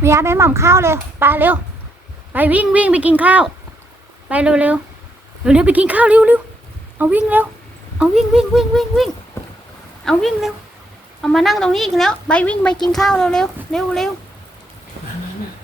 เมียไปหม่ำข้าวเลยไปเร็ว ไปวิ่งวิ่งไปกินข้าว ไปเร็วเร็วเร็วเร็วไปกินข้าวเร็วเร็วเอาวิ่งเร็ว เอาวิ่งวิ่งวิ่งวิ่งวิ่ง เอาวิ่งเร็ว เอามานั่งตรงนี้อีกแล้ว ไปวิ่งไปกินข้าวเร็วเร็วเร็วเร็ว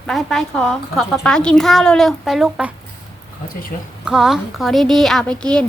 ไปไปขอ ขอป๊าป๊ากินข้าวเร็วเร็วไปลูกไป ขอช่วยขอ ขอดีๆเอาไปกิน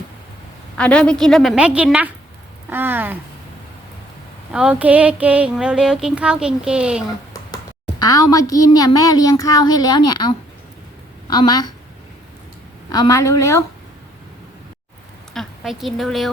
เอาเดินไปกินเลยแบบแม่กินนะ อ่า โอเคเก่งเร็วๆกินข้าวเก่งๆ เอามากินเนี่ยแม่เลี้ยงข้าวให้แล้วเนี่ยเอาเอามา เอามาเร็วๆอะไปกินเร็ว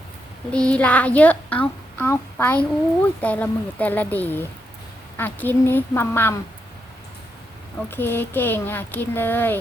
ๆลีลาเยอะเอาเอาไปอุ้ยแต่ละมือแต่ละเดย์อะกินนี่มัมมัมโอเคเก่งอะกินเลย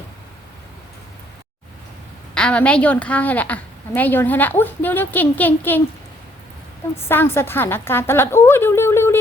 อะมาแม่โยนข้าวให้แล้วอะมาแม่โยนให้แล้วอุ้ยเร็วเร็วๆเก่งเก่งเก่งต้องสร้างสถานการณ์ตลอดอุ้ยเร็วเร็วเร็วเร็ว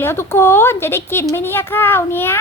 แล้วทุกคนจะได้กินไหมเนี่ยข้าวเนี้ย